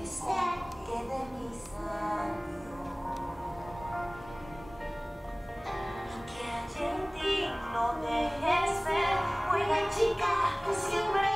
Quede mi salud. Y que alguien digno dejes ver, buena chica que siempre.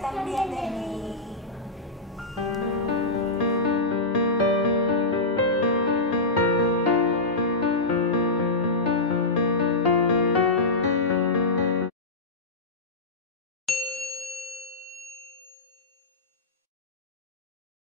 también de mí.